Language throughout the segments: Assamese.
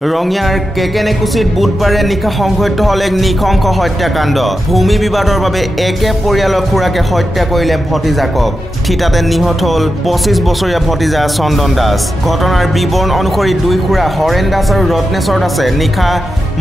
ৰঙিয়াৰ কেকেনেকুচিত বুধবাৰে নিশা সংঘটিত হ'ল এক নৃশংস হত্যাকাণ্ড। ভূমি বিবাদৰ বাবে একে পৰিয়ালৰ খুৰাকে হত্যা কৰিলে ভতিজাকক। থিতাতে নিহত হ'ল পঁচিছ বছৰীয়া ভতিজা চন্দন দাস। ঘটনাৰ বিৱৰণ অনুসৰি দুই খুৰা হৰেণ দাস আৰু ৰত্নেশ্বৰ দাসে নিশা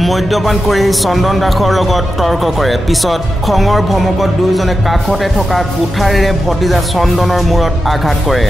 মদ্যপান কৰি চন্দন দাসৰ লগত তৰ্ক কৰে। পিছত খঙৰ ভমকত দুয়োজনে কাষতে থকা কোঠাৰেৰে ভতিজা চন্দনৰ মূৰত আঘাত কৰে।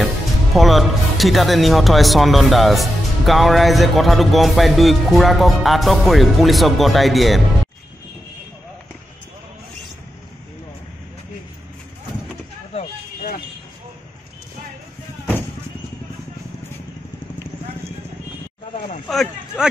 ফলত থিতাতে নিহত হয় চন্দন দাস। গাঁৱৰ ৰাইজে কথাটো গম পাই দুই খুৰাকক আটক কৰি পুলিচক গতাই দিয়ে।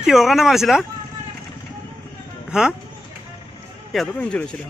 কিহৰ কাৰণে মাৰিছিলা? হা? সিহঁততো ইঞ্জুৰি হৈছিলে?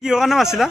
কিহৰ কাৰণে মাৰিছিলা?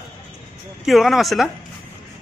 কিহৰ কাৰণে মাৰিছিলা?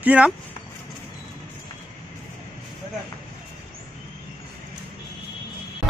কি নাম?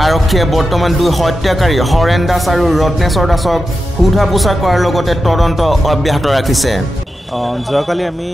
আৰক্ষীয়ে বৰ্তমান দুই হত্যাকাৰী হৰেণ দাস আৰু ৰত্নেশ্বৰ দাসক সোধা পোছা কৰাৰ লগতে তদন্ত অব্যাহত ৰাখিছে। যোৱাকালি আমি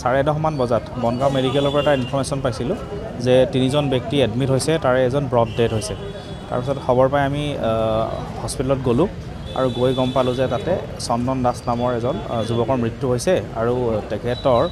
চাৰে দহমান বজাত বনগাঁও মেডিকেলৰ পৰা এটা ইনফৰ্মেশ্যন পাইছিলোঁ যে তিনিজন ব্যক্তি এডমিট হৈছে তাৰে এজন ব্ৰড ডেড হৈছে। তাৰপিছত খবৰ পাই আমি হস্পিটেলত গ'লোঁ। আৰু গৈ গম পালোঁ যে তাতে চন্দন দাস নামৰ এজন যুৱকৰ মৃত্যু হৈছে আৰু তেখেতৰ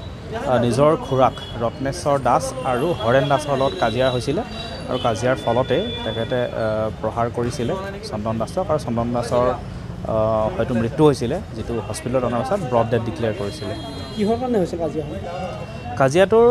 নিজৰ খুৰাক ৰত্নেশ্বৰ দাস আৰু হৰেণ দাসৰ লগত কাজিয়া হৈছিলে আৰু কাজিয়াৰ ফলতে তেখেতে প্ৰহাৰ কৰিছিলে চন্দন দাসক আৰু চন্দন দাসৰ হয়তো মৃত্যু হৈছিলে যিটো হস্পিটেলত অনাৰ পাছত ব্ৰড ডেড ডিক্লেয়াৰ কৰিছিলে। কিহৰ কাৰণে হৈছিল কাজিয়া? কাজিয়াটোৰ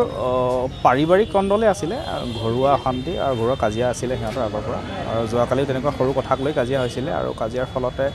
পাৰিবাৰিক কণ্ডলে আছিলে ঘৰুৱা অশান্তি আৰু ঘৰুৱা কাজিয়া আছিলে সিহঁতৰ আগৰ পৰা। আৰু যোৱাকালিও তেনেকুৱা সৰু কথাক লৈ কাজিয়া হৈছিলে আৰু কাজিয়াৰ ফলতে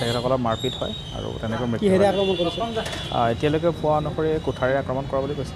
তেখেতসকলৰ মাৰপিট হয় আৰু তেনেকৈ মৃত্যু এতিয়ালৈকে পোৱা অনুসৰি কোঠাৰে আক্ৰমণ কৰা বুলি কৈছে।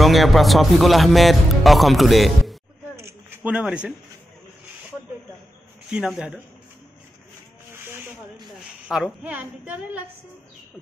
ৰঙিয়াৰ পৰা ছফিকুল আহমেদ অসম টুডে। কোনে মাৰিছিল? কি নাম তেখেতৰ? আৰু?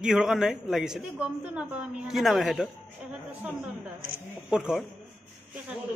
কিহৰ কাৰণে লাগিছিল? এতিয়া গমটো নাপাওঁ আমি কি নাম এখেতৰ চন্দন দাস ক'ত ঘৰ? তেখেতৰ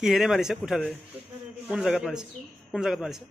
কিহেৰে মাৰিছে? কোঠাৰে? কোন জেগাত মাৰিছে। কোন জেগাত মাৰিছে?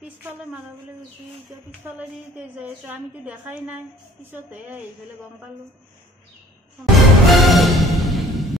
পিছফালে মাৰা বুলি কৈছে এতিয়া পিছফালেদি এতিয়া যাই আছো। আমিতো দেখাই নাই পিছতহে আহি পেলাই গম পালোঁ।